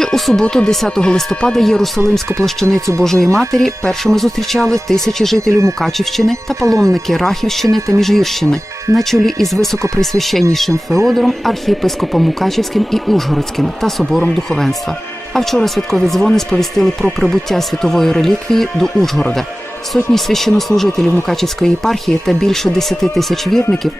Ще у суботу, 10 листопада, Єрусалимську плащаницю Божої Матері першими зустрічали тисячі жителів Мукачівщини та паломники Рахівщини та Міжгірщини на чолі із високоприсвященнішим Феодором, архієпископом Мукачівським і Ужгородським та собором духовенства. А вчора святкові дзвони сповістили про прибуття святової реліквії до Ужгорода. Сотні священнослужителів Мукачівської єпархії та більше 10 тисяч вірників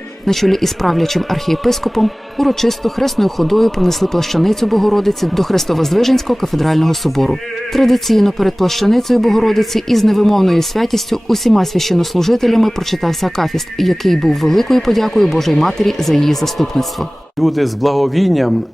на чолі із правлячим архієпископом урочисто хресною ходою пронесли плащаницю Богородиці до Хрестовоздвиженського кафедрального собору. Традиційно перед плащаницею Богородиці із невимовною святістю усіма священнослужителями прочитався акафіст, який був великою подякою Божої Матері за її заступництво. Люди з благовінням,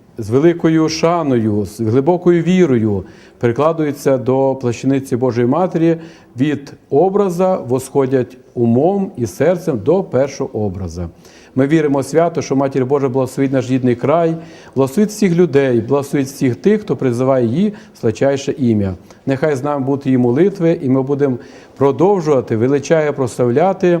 з великою шаною, з глибокою вірою прикладуються до плащаниці Божої Матері від образа, восходять умом і серцем до першого образа. Ми віримо свято, що Матір Божа благословить наш рідний край, благословить всіх людей, благословить всіх тих, хто призиває її свячайше ім'я. Нехай з нами будуть її молитви, і ми будемо продовжувати величає прославляти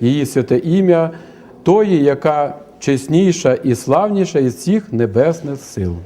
її святе ім'я, тої, яка чесніша і славніша із всіх небесних сил.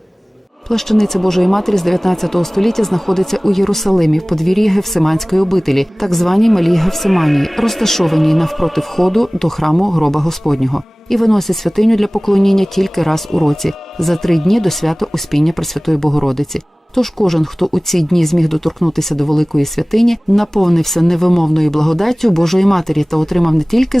Плащаниця Божої Матері з 19 століття знаходиться у Єрусалимі в подвір'ї Гефсиманської обителі, так званій Малій Гефсиманії, розташованій навпроти входу до храму гроба Господнього, і виносять святиню для поклоніння тільки раз у році за три дні до свята Успіння Пресвятої Богородиці. Тож кожен, хто у ці дні зміг доторкнутися до великої святині, наповнився невимовною благодаттю Божої Матері та отримав не тільки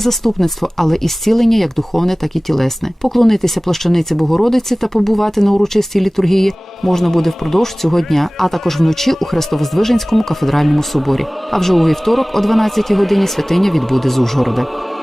заступництво, але і зцілення як духовне, так і тілесне. Поклонитися плащаниці Богородиці та побувати на урочистій літургії можна буде впродовж цього дня, а також вночі у Хрестовоздвиженському кафедральному соборі. А вже у вівторок о 12 годині святиня відбуде з Ужгорода.